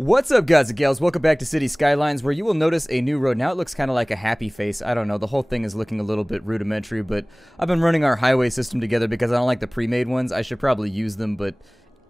What's up, guys and gals? Welcome back to City Skylines, where you will notice a new road. Now it looks kind of like a happy face. I don't know. The whole thing is looking a little bit rudimentary, but I've been running our highway system together because I don't like the pre-made ones. I should probably use them, but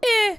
eh.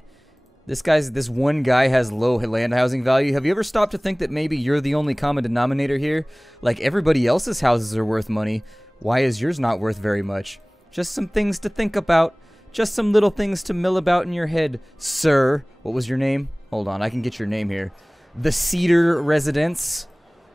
This guy's this one guy has low land housing value. Have you ever stopped to think that maybe you're the only common denominator here? Like everybody else's houses are worth money. Why is yours not worth very much? Just some things to think about. Just some little things to mill about in your head, sir. What was your name? Hold on, I can get your name here. The Cedar Residence.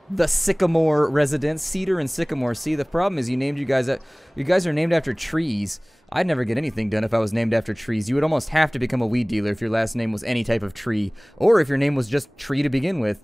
The Sycamore Residence. Cedar and Sycamore. See, the problem is you named you guys... You guys are named after trees. I'd never get anything done if I was named after trees. You would almost have to become a weed dealer if your last name was any type of tree. Or if your name was just tree to begin with.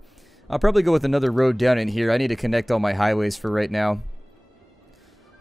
I'll probably go with another road down in here. I need to connect all my highways for right now.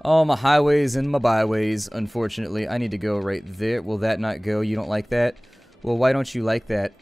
All my highways and my byways, unfortunately. I need to go right there. Will that not go? You don't like that? Well, why don't you like that?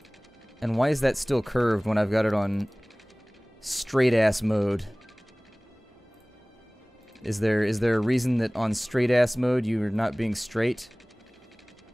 And why is that still curved when I've got it on straight ass mode? Is there is there a reason that on straight ass mode you're not being straight?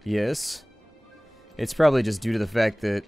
Yes. It's probably just due to the fact that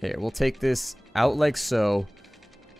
here, we'll take this out like so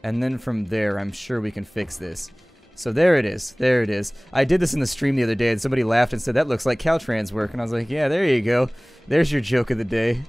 and then from there I'm sure we can fix this. So there it is. There it is. I did this in the stream the other day and somebody laughed and said that looks like Caltrans work and I was like, "Yeah, there you go. There's your joke of the day."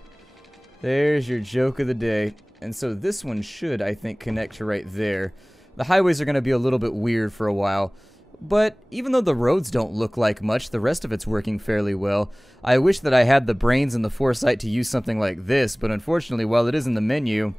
There's your joke of the day. And so this one should, I think, connect to right there. The highways are going to be a little bit weird for a while. But even though the roads don't look like much, the rest of it's working fairly well. I wish that I had the brains and the foresight to use something like this, but unfortunately, while it is in the menu,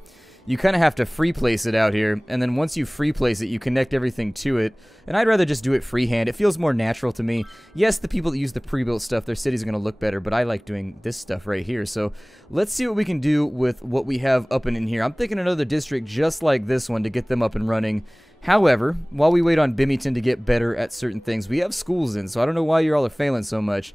you kind of have to free place it out here, and then once you free place it, you connect everything to it, and I'd rather just do it freehand. It feels more natural to me. Yes, the people that use the pre-built stuff, their cities are going to look better, but I like doing this stuff right here. So let's see what we can do with what we have up and in here. I'm thinking another district just like this one to get them up and running. However, while we wait on Bimington to get better at certain things, we have schools in, so I don't know why you all are failing so much.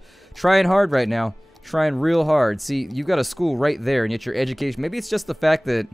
Trying hard right now. Trying real hard. See, you've got a school right there, and yet your education... Maybe it's just the fact that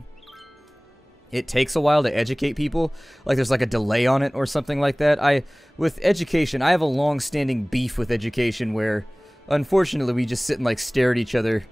it takes a while to educate people like there's like a delay on it or something like that. I with education i have a long-standing beef with education where unfortunately we just sit and like stare at each other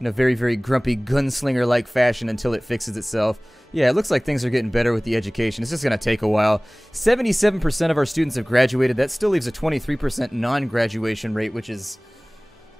in a very very grumpy gunslinger like fashion until it fixes itself. Yeah it looks like things are getting better with the education. It's just gonna take a while. 77% of our students have graduated. That still leaves a 23% non-graduation rate which is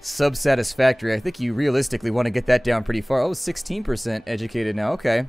sub-satisfactory. I think you realistically want to get that down pretty far. Oh 16% educated now. Okay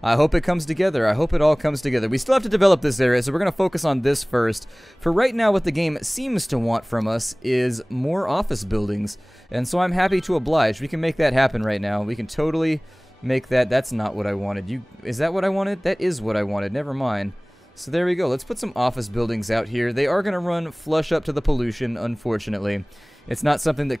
I hope it comes together. I hope it all comes together. We still have to develop this area, so we're going to focus on this first. For right now, what the game seems to want from us is more office buildings. And so I'm happy to oblige. We can make that happen right now. We can totally make that. That's not what I wanted. You Is that what I wanted? That is what I wanted. Never mind. So there we go. Let's put some office buildings out here. They are going to run flush up to the pollution, unfortunately. It's not something that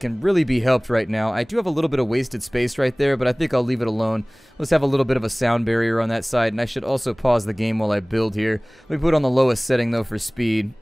can really be helped right now. I do have a little bit of wasted space right there, but I think I'll leave it alone. Let's have a little bit of a sound barrier on that side, and I should also pause the game while I build here. Me put on the lowest setting, though, for speed.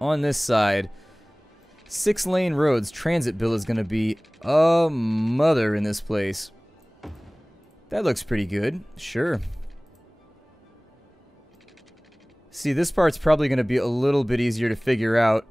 On this side, six lane roads. Transit bill is going to be a mother in this place. That looks pretty good. Sure. See, this part's probably going to be a little bit easier to figure out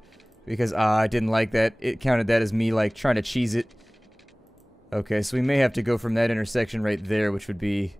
because uh, I didn't like that. It counted that as me like trying to cheese it. Okay, so we may have to go from that intersection right there, which would be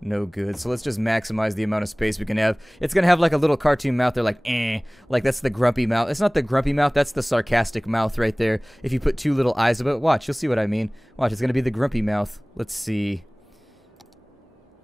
no good. So let's just maximize the amount of space we can have. It's going to have like a little cartoon mouth. They're like, eh. Like that's the grumpy mouth. It's not the grumpy mouth. That's the sarcastic mouth right there. If you put two little eyes above it. Watch, you'll see what I mean. Watch, it's going to be the grumpy mouth. Let's see.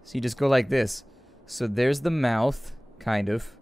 So you just go like this. So there's the mouth, kind of.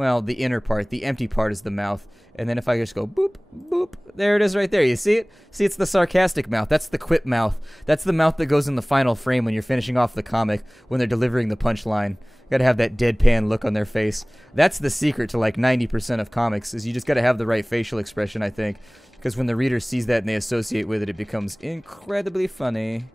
Well, the inner part. The empty part is the mouth. And then if I just go boop, boop, there it is right there. You see it? See, it's the sarcastic mouth. That's the quip mouth. That's the mouth that goes in the final frame when you're finishing off the comic, when they're delivering the punchline. Gotta have that deadpan look on their face. That's the secret to like 90% of comics, is you just gotta have the right facial expression, I think. Because when the reader sees that and they associate with it, it becomes incredibly funny.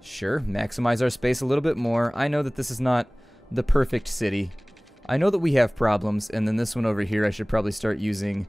Sure, maximize our space a little bit more. I know that this is not the perfect city. I know that we have problems, and then this one over here, I should probably start using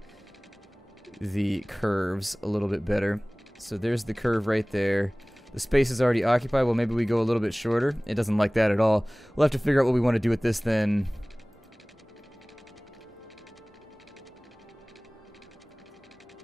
the curves a little bit better. So there's the curve right there. The space is already occupied. Well, maybe we go a little bit shorter. It doesn't like that at all. We'll have to figure out what we want to do with this then.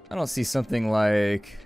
I don't see something like...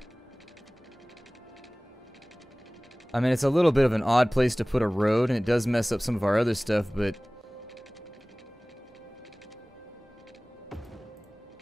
I mean, it's a little bit of an odd place to put a road, and it does mess up some of our other stuff, but...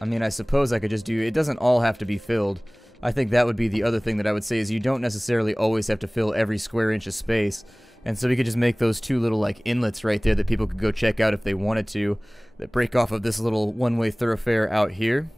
I mean, I suppose I could just do... It doesn't all have to be filled. I think that would be the other thing that I would say is you don't necessarily always have to fill every square inch of space. And so we could just make those two little like inlets right there that people could go check out if they wanted to that break off of this little one-way thoroughfare out here.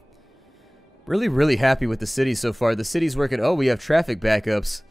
Really, really happy with the city so far. The city's working. Oh, we have traffic backups.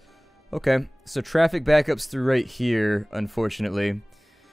Okay, so traffic backups through right here, unfortunately.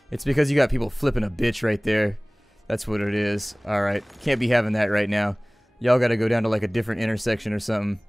It's because you got people flipping a bitch right there. That's what it is. Alright, can't be having that right now. Y'all gotta go down to like a different intersection or something.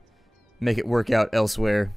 Make it work out elsewhere.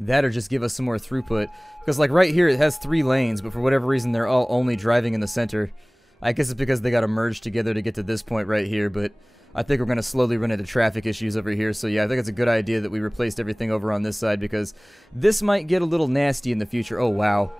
That or just give us some more throughput. Because like right here it has three lanes, but for whatever reason they're all only driving in the center. I guess it's because they got to merge together to get to this point right here, but I think we're going to slowly run into traffic issues over here. So yeah, I think it's a good idea that we replaced everything over on this side because this might get a little nasty in the future. Oh, wow.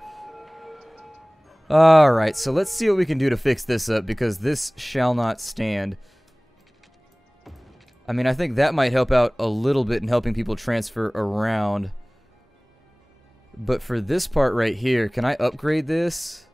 Alright, so let's see what we can do to fix this up because this shall not stand. I mean, I think that might help out a little bit in helping people transfer around. But for this part right here, can I upgrade this?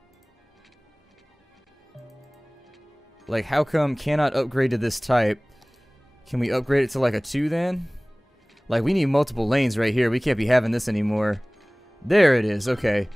Like, how come cannot upgrade to this type? Can we upgrade it to like a 2 then? Like, we need multiple lanes right here. We can't be having this anymore. There it is. Okay.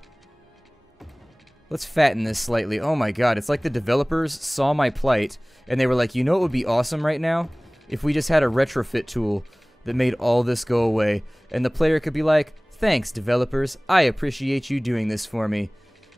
Let's fatten this slightly. Oh my god, it's like the developers saw my plight, and they were like, you know what would be awesome right now? If we just had a retrofit tool that made all this go away, and the player could be like, thanks developers, I appreciate you doing this for me.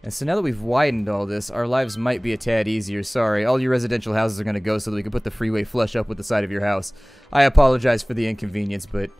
And so now that we've widened all this, our lives might be a tad easier. Sorry, all your residential houses are going to go so that we can put the freeway flush up with the side of your house. I apologize for the inconvenience, but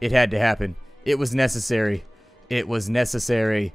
it had to happen. It was necessary. It was necessary.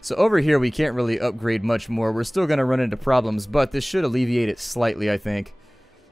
So over here, we can't really upgrade much more. We're still going to run into problems, but this should alleviate it slightly, I think.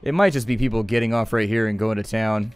It might just be people getting off right here and going to town.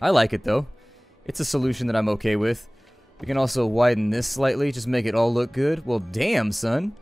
I like it, though. It's a solution that I'm okay with. We can also widen this slightly, just make it all look good. Well, damn, son.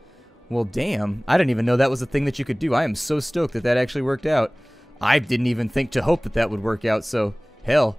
Well, damn. I didn't even know that was a thing that you could do. I am so stoked that that actually worked out. I didn't even think to hope that that would work out, so hell,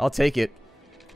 I'll take it.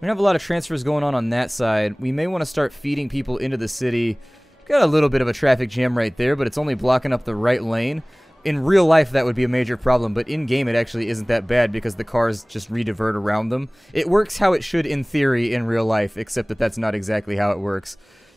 We have a lot of transfers going on on that side. We may want to start feeding people into the city. Got a little bit of a traffic jam right there, but it's only blocking up the right lane in real life that would be a major problem, but in game it actually isn't that bad because the cars just redivert around them. It works how it should in theory in real life, except that that's not exactly how it works.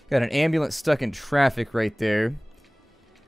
Got an ambulance stuck in traffic right there.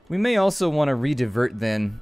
We may also want to redivert then.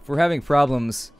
If we're having problems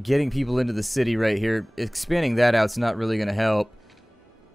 getting people into the city right here, expanding that out's not really going to help.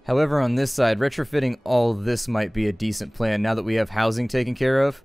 However, on this side, retrofitting all this might be a decent plan now that we have housing taken care of.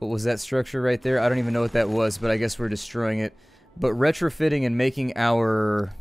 What was that structure right there? I don't even know what that was, but I guess we're destroying it. But retrofitting and making our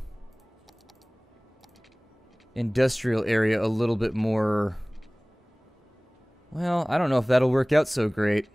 industrial area a little bit more... Well, I don't know if that'll work out so great.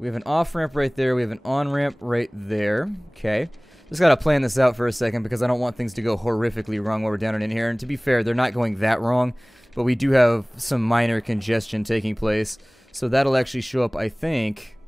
We have an off-ramp right there. We have an on-ramp right there. Okay. Just gotta plan this out for a second because I don't want things to go horrifically wrong while we're down in here. And to be fair, they're not going that wrong. But we do have some minor congestion taking place. So that'll actually show up, I think...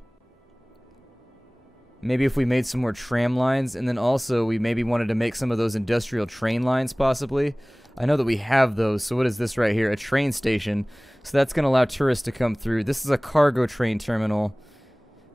Maybe if we made some more tram lines, and then also we maybe wanted to make some of those industrial train lines, possibly. I know that we have those, so what is this right here? A train station. So that's going to allow tourists to come through. This is a cargo train terminal.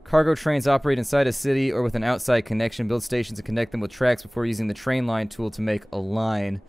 Cargo trains operate inside a city or with an outside connection. Build stations and connect them with tracks before using the train line tool to make a line.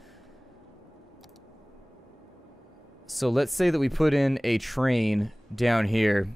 So let's say that we put in a train down here.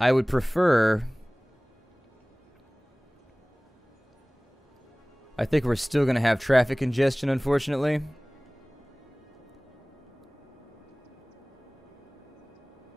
I would prefer... I think we're still going to have traffic congestion, unfortunately.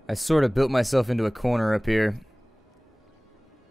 I sort of built myself into a corner up here.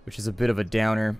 Which is a bit of a downer.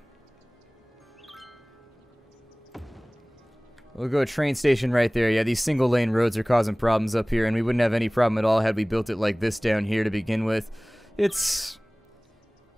We'll go train station right there. Yeah, these single lane roads are causing problems up here, and we wouldn't have any problem at all had we built it like this down here to begin with. It's...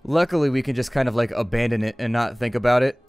Luckily, we can just kind of like abandon it and not think about it.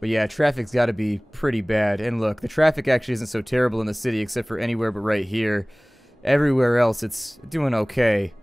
But yeah, traffic's got to be pretty bad. And look, the traffic actually isn't so terrible in the city except for anywhere but right here. Everywhere else, it's doing okay.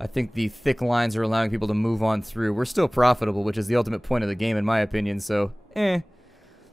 I think the thick lines are allowing people to move on through. We're still profitable, which is the ultimate point of the game in my opinion, so eh.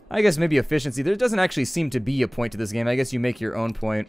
I guess maybe efficiency. There doesn't actually seem to be a point to this game. I guess you make your own point.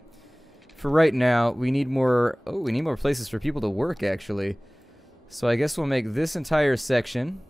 For right now, we need more... Oh, we need more places for people to work, actually. So I guess we'll make this entire section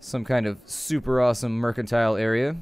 some kind of super awesome mercantile area.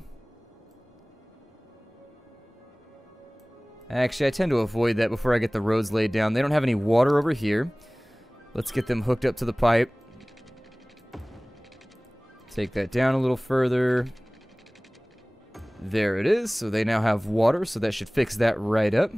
Actually, I tend to avoid that before I get the roads laid down. They don't have any water over here. Let's get them hooked up to the pipe. Take that down a little further. There it is. So they now have water, so that should fix that right up.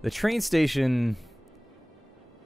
The train station...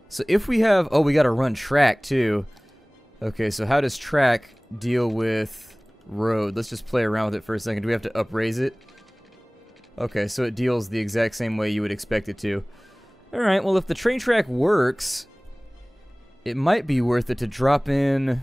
So if we have... Oh, we got to run track, too. Okay, so how does track deal with road? Let's just play around with it for a second. Do we have to upraise it? Okay, so it deals the exact same way you would expect it to. Alright, well if the train track works, it might be worth it to drop in...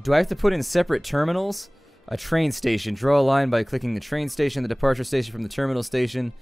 Do I have to put in separate terminals? A train station. Draw a line by clicking the train station, the departure station from the terminal station.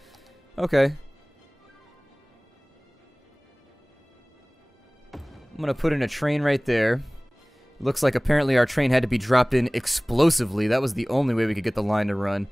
Okay. I'm going to put in a train right there. Looks like apparently our train had to be dropped in explosively. That was the only way we could get the line to run.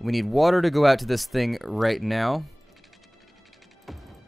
We need water to go out to this thing right now.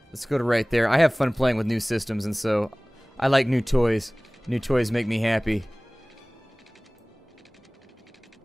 Let's go to right there. I have fun playing with new systems, and so I like new toys. New toys make me happy.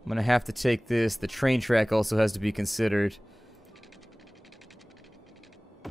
I'm going to have to take this. The train track also has to be considered.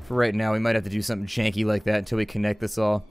For right now, we might have to do something janky like that until we connect this all.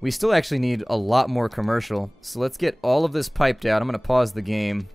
We still actually need a lot more commercial. So let's get all of this piped out. I'm going to pause the game.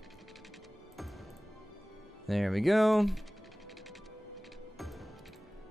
There we go.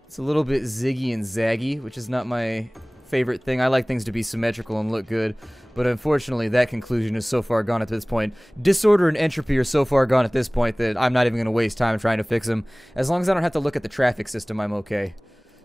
It's a little bit ziggy and zaggy, which is not my favorite thing. I like things to be symmetrical and look good. But unfortunately, that conclusion is so far gone at this point. Disorder and entropy are so far gone at this point that I'm not even going to waste time trying to fix them. As long as I don't have to look at the traffic system, I'm okay.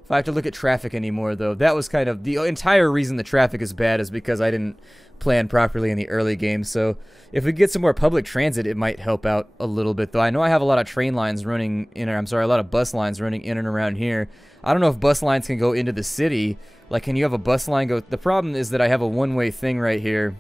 If I have to look at traffic anymore, though, that was kind of the entire reason the traffic is bad is because I didn't plan properly in the early game. So if we get some more public transit, it might help out a little bit, though. I know I have a lot of train lines running in, or I'm sorry, a lot of bus lines running in and around here. I don't know if bus lines can go into the city. Like, can you have a bus line go? The problem is that I have a one-way thing right here.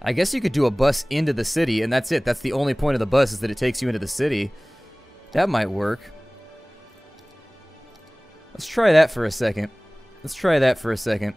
I guess you could do a bus into the city, and that's it. That's the only point of the bus is that it takes you into the city. That might work. Let's try that for a second. Let's try that for a second.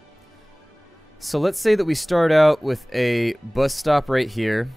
So let's say that we start out with a bus stop right here.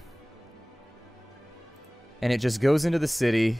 And it just goes into the city.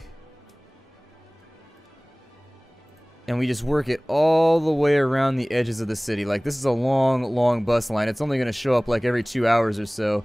And we just work it all the way around the edges of the city. Like, this is a long, long bus line. It's only going to show up like every two hours or so.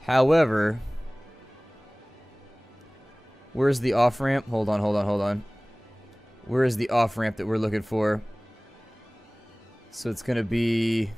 However... Where's the off-ramp? Hold on, hold on, hold on. Where is the off-ramp that we're looking for? So it's going to be...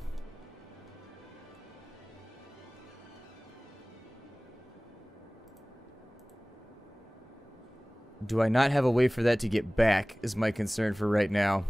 Do I not have a way for that to get back is my concern for right now.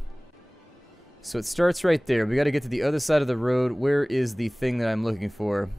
So it starts right there. We got to get to the other side of the road. Where is the thing that I'm looking for?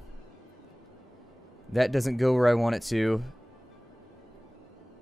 That doesn't go where I want it to.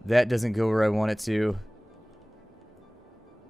That doesn't go where I want it to.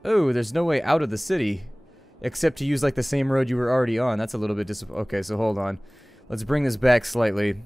Oh, there's no way out of the city. Except to use like the same road you were already on. That's a little bit dis- Okay, so hold on. Let's bring this back slightly.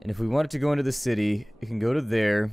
And if we want it to go into the city, it can go to there.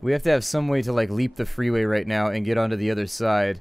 We have to have some way to like leap the freeway right now and get onto the other side.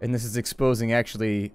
And this is exposing actually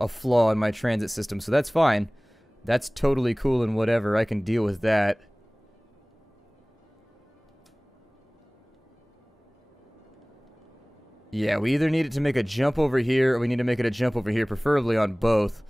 a flaw in my transit system. So that's fine. That's totally cool and whatever. I can deal with that. Yeah, we either need it to make a jump over here, or we need to make it a jump over here, preferably on both.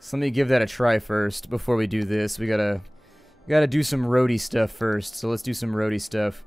So let me give that a try first, before we do this. We gotta, gotta do some roadie stuff first, so let's do some roadie stuff.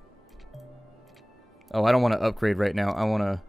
Oh, I don't want to upgrade right now. I want to,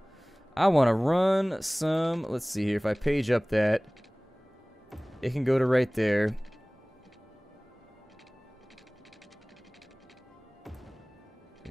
I want to run some, let's see here, if I page up that, it can go to right there.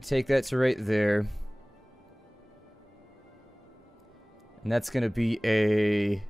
Take that to right there. And that's going to be a...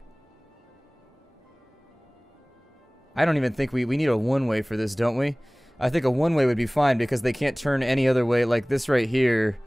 I don't even think we... We need a one-way for this, don't we? I think a one-way would be fine because they can't turn any other way. Like this right here.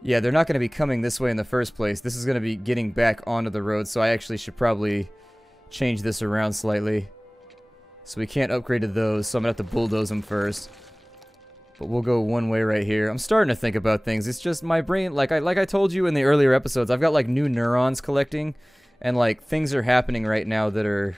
Yeah, they're not going to be coming this way in the first place. This is going to be getting back onto the road, so I actually should probably change this around slightly. So we can't upgrade to those, so I'm going to have to bulldoze them first. But we'll go one way right here. I'm starting to think about things. It's just my brain, like I like I told you in the earlier episodes, I've got like new neurons collecting, and like things are happening right now that are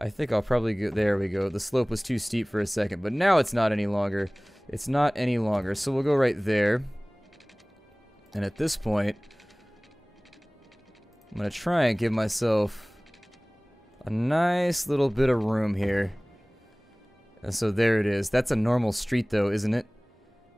I think I'll probably go, there we go. The slope was too steep for a second, but now it's not any longer. It's not any longer, so we'll go right there. And at this point, I'm to try and give myself a nice little bit of room here. And so there it is. That's a normal street though, isn't it?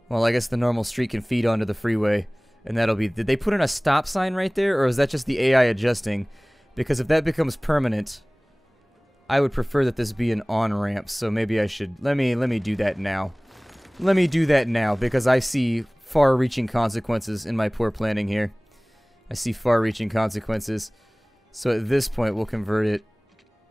Well, I guess the normal street can feed onto the freeway. And that'll be... Did they put in a stop sign right there? Or is that just the AI adjusting? Because if that becomes permanent, I would prefer that this be an on-ramp, so maybe I should... Let me, let me do that now. Let me do that now, because I see far-reaching consequences in my poor planning here. I see far-reaching consequences. So at this point, we'll convert it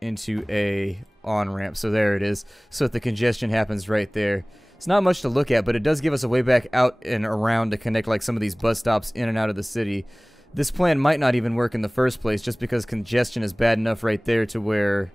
into a on-ramp. So there it is. So that the congestion happens right there. It's not much to look at, but it does give us a way back out and around to connect like some of these bus stops in and out of the city. This plan might not even work in the first place just because congestion is bad enough right there to where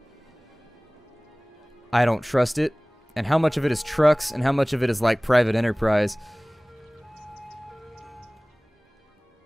I don't trust it. And how much of it is trucks and how much of it is like private enterprise.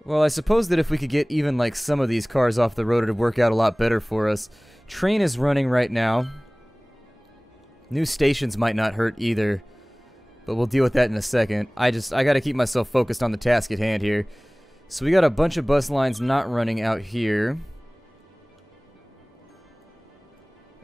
Well, I suppose that if we could get even like some of these cars off the road, it'd work out a lot better for us. Train is running right now. New stations might not hurt either. But we'll deal with that in a second. I just, I gotta keep myself focused on the task at hand here. So we got a bunch of bus lines not running out here.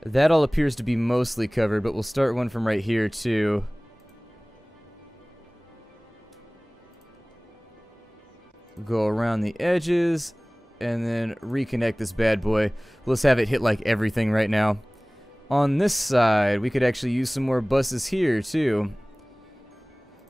That all appears to be mostly covered, but we'll start one from right here, too. Go around the edges, and then reconnect this bad boy. Let's have it hit like everything right now. On this side, we could actually use some more buses here, too.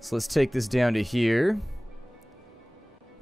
So let's take this down to here.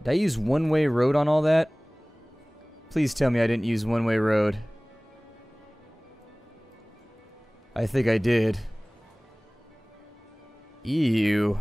Did I use one-way road on all that? Please tell me I didn't use one-way road. I think I did. Ew.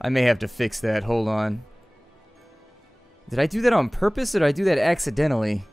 I may have to fix that. Hold on. Did I do that on purpose or did I do that accidentally?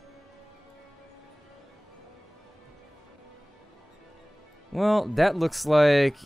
Well, that looks like...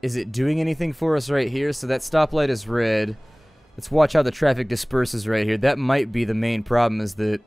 Is it doing anything for us right here? So that stoplight is red. Let's watch how the traffic disperses right here. That might be the main problem is that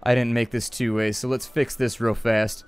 I didn't make this two-way, so let's fix this real fast.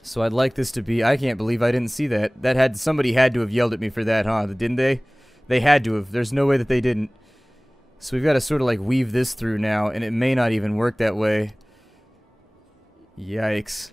So I'd like this to be... I can't believe I didn't see that. That had... Somebody had to have yelled at me for that, huh? Didn't they? They had to have. There's no way that they didn't. So we've got to sort of like weave this through now, and it may not even work that way. Yikes.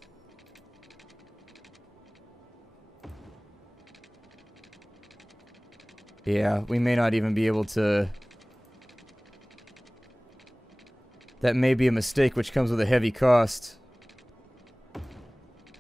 Yeah, we may not even be able to... That may be a mistake which comes with a heavy cost.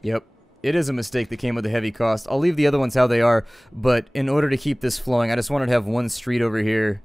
Yep. It is a mistake that came with a heavy cost. I'll leave the other ones how they are, but in order to keep this flowing, I just wanted to have one street over here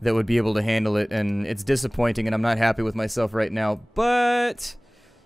that would be able to handle it, and it's disappointing, and I'm not happy with myself right now, but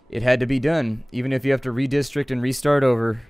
it had to be done. Even if you have to redistrict and restart over,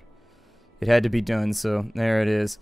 it had to be done, so there it is.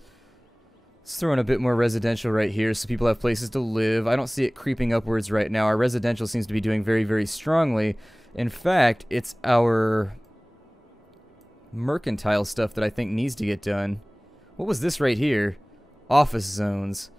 Let's throw in a bit more residential right here so people have places to live. I don't see it creeping upwards right now. Our residential seems to be doing very, very strongly. In fact, it's our mercantile stuff that I think needs to get done. What was this right here? Office zones.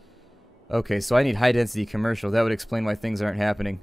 Okay, so I need high density commercial. That would explain why things aren't happening.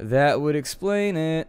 That would explain it.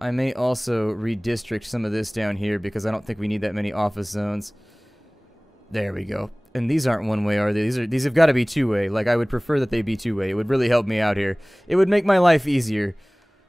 I may also redistrict some of this down here because I don't think we need that many office zones. There we go. And these aren't one way, are they? These are these have got to be two way. Like I would prefer that they be two way. It would really help me out here. It would make my life easier.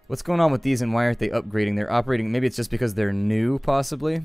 What's going on with these and why aren't they upgrading? They're operating. Maybe it's just because they're new, possibly.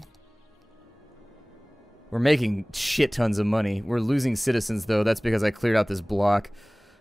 We're making shit tons of money. We're losing citizens, though. That's because I cleared out this block.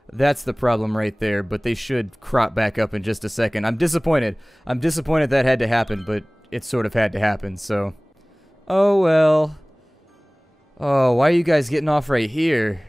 That's the problem right there, but they should crop back up in just a second. I'm disappointed. I'm disappointed that had to happen, but it sort of had to happen, so... Oh, well. Oh, why are you guys getting off right here?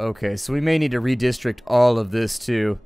Okay, so we may need to redistrict all of this, too.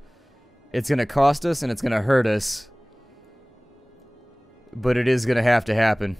It's going to cost us and it's going to hurt us. But it is going to have to happen.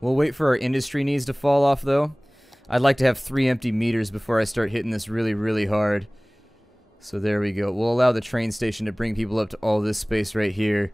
We'll wait for our industry needs to fall off though. I'd like to have three empty meters before I start hitting this really, really hard. So there we go. We'll allow the train station to bring people up to all this space right here.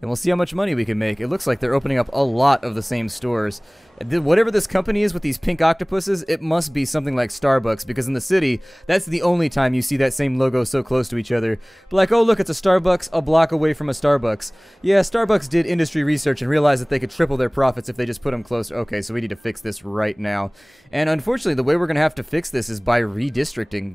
And we'll see how much money we can make. It looks like they're opening up a lot of the same stores. Whatever this company is with these pink octopuses, it must be something like Starbucks, because in the city, that's the only time you see that same logo so close to each other. But like, oh look, it's a Starbucks a block away from a Starbucks. Yeah, Starbucks did industry research and realized that they could triple their profits if they just put them closer. Okay, so we need to fix this right now. And unfortunately, the way we're going to have to fix this is by redistricting.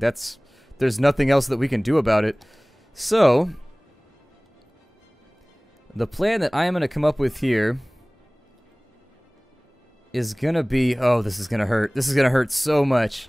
That's there's nothing else that we can do about it. So, the plan that I am going to come up with here is going to be... Oh, this is going to hurt. This is going to hurt so much.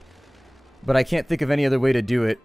But I can't think of any other way to do it.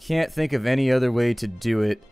Can't think of any other way to do it.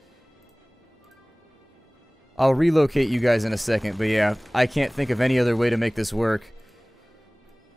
I'll relocate you guys in a second, but yeah, I can't think of any other way to make this work.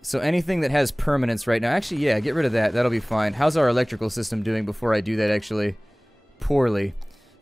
So anything that has permanence right now, actually, yeah, get rid of that. That'll be fine. How's our electrical system doing before I do that, actually? Poorly.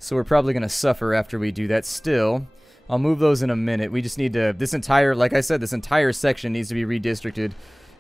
So we're probably going to suffer after we do that. Still, I'll move those in a minute. We just need to, this entire, like I said, this entire section needs to be redistricted,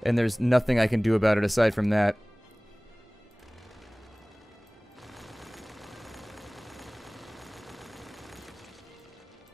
and there's nothing I can do about it aside from that.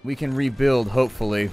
We can rebuild, hopefully.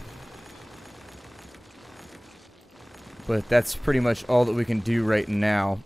But that's pretty much all that we can do right now.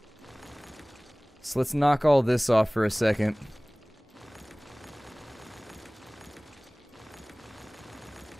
So let's knock all this off for a second.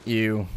Ew.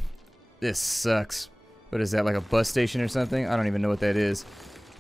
This sucks. What is that, like a bus station or something? I don't even know what that is.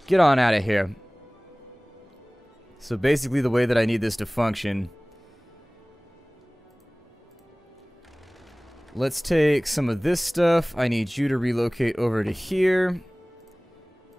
Get on out of here. So basically the way that I need this to function... Let's take some of this stuff. I need you to relocate over to here.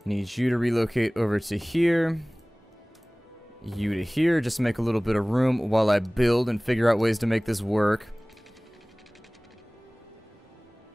I Need you to relocate over to here. You to here, just make a little bit of room while I build and figure out ways to make this work.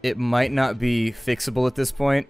It might not be fixable at this point.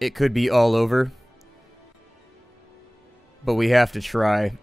It could be all over. But we have to try.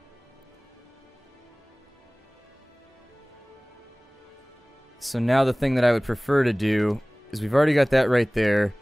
So now the thing that I would prefer to do is we've already got that right there.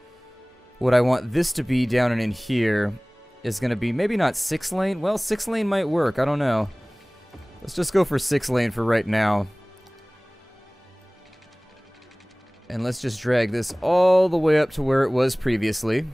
What I want this to be down and in here is going to be maybe not six lane. Well, six lane might work. I don't know. Let's just go for six lane for right now. And let's just drag this all the way up to where it was previously.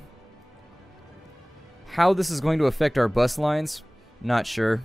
How this is going to affect our bus lines, not sure.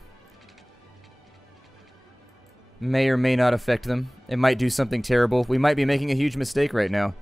May or may not affect them. It might do something terrible. We might be making a huge mistake right now.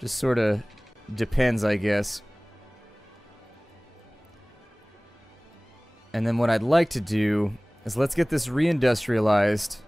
Just sort of Depends, I guess. And then what I'd like to do is let's get this reindustrialized.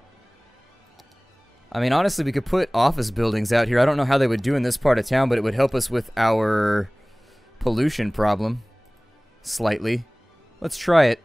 I mean, honestly, we could put office buildings out here. I don't know how they would do in this part of town, but it would help us with our pollution problem. Slightly. Let's try it.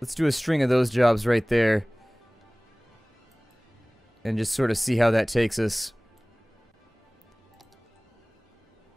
Let's do a string of those jobs right there. And just sort of see how that takes us.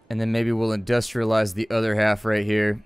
And then maybe we'll industrialize the other half right here.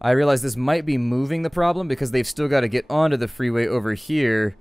I realize this might be moving the problem because they've still got to get onto the freeway over here.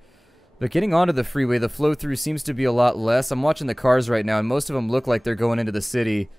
But getting onto the freeway, the flow through seems to be a lot less. I'm watching the cars right now, and most of them look like they're going into the city.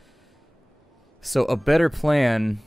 So a better plan...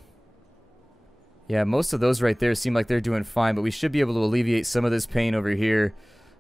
Yeah, most of those right there seem like they're doing fine, but we should be able to alleviate some of this pain over here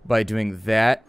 by doing that.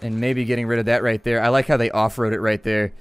And maybe getting rid of that right there. I like how they off-road it right there.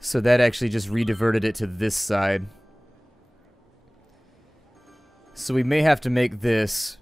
So that actually just rediverted it to this side. So we may have to make this...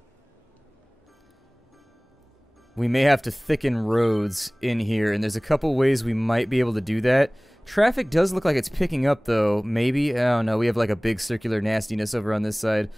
We may have to thicken roads in here, and there's a couple ways we might be able to do that. Traffic does look like it's picking up, though. Maybe. I don't know. We have like a big circular nastiness over on this side.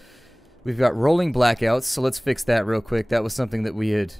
We've got rolling blackouts, so let's fix that real quick. That was something that we had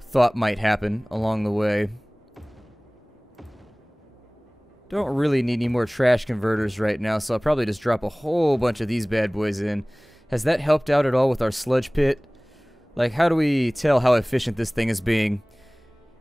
thought might happen along the way. Don't really need any more trash converters right now, so I'll probably just drop a whole bunch of these bad boys in. Has that helped out at all with our sludge pit? Like, how do we tell how efficient this thing is being?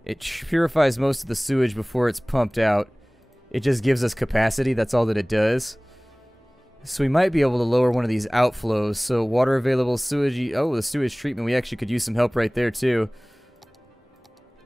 It purifies most of the sewage before it's pumped out. It just gives us capacity. That's all that it does. So we might be able to lower one of these outflows. So water available, sewage... Oh, the sewage treatment. We actually could use some help right there, too.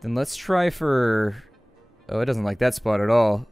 Then let's try for... Oh, it doesn't like that spot at all.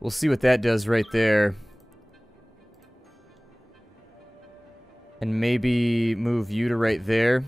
We'll see what that does right there. And maybe move you to right there.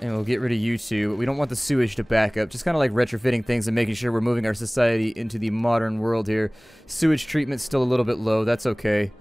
And we'll get rid of you two. We don't want the sewage to back up. Just kind of like retrofitting things and making sure we're moving our society into the modern world here. Sewage treatment's still a little bit low. That's okay.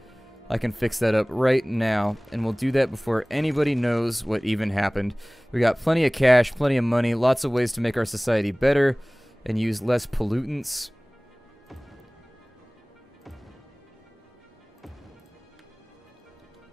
I can fix that up right now. And we'll do that before anybody knows what even happened. We got plenty of cash, plenty of money, lots of ways to make our society better and use less pollutants.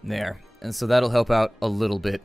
There. And so that'll help out a little bit.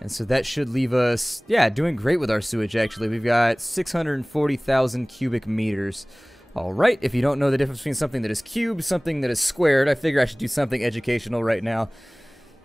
And so that should leave us, yeah, doing great with our sewage, actually. We've got 640,000 cubic meters. Alright, if you don't know the difference between something that is cubed, something that is squared, I figure I should do something educational right now.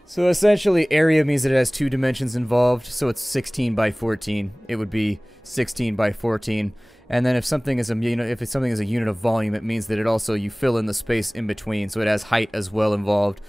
So essentially, area means that it has two dimensions involved, so it's 16 by 14. It would be 16 by 14. And then if something is a you know if something is a unit of volume, it means that it also you fill in the space in between, so it has height as well involved.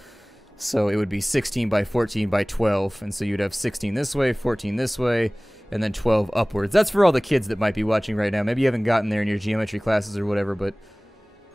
So it would be 16 by 14 by 12. And so you'd have 16 this way, 14 this way, and then 12 upwards. That's for all the kids that might be watching right now. Maybe you haven't gotten there in your geometry classes or whatever, but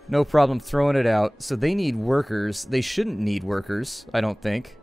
no problem throwing it out. So they need workers. They shouldn't need workers, I don't think.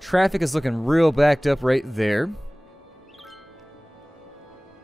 Traffic is looking real backed up right there.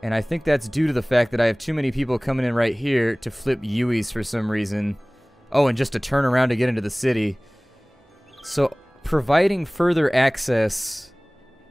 And I think that's due to the fact that I have too many people coming in right here to flip Uis for some reason. Oh, and just to turn around to get into the city. So providing further access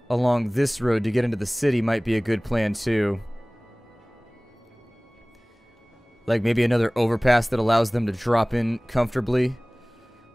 along this road to get into the city might be a good plan too. Like maybe another overpass that allows them to drop in comfortably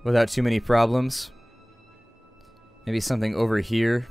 without too many problems. Maybe something over here.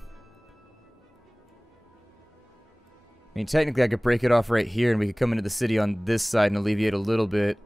I mean, technically I could break it off right here and we could come into the city on this side and alleviate a little bit.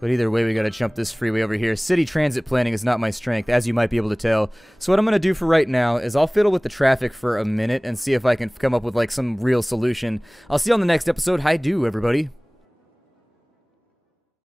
But either way, we gotta jump this freeway over here. City transit planning is not my strength, as you might be able to tell. So what I'm gonna do for right now is I'll fiddle with the traffic for a minute and see if I can come up with like some real solution. I'll see you on the next episode. Hi do, everybody.